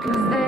Cause they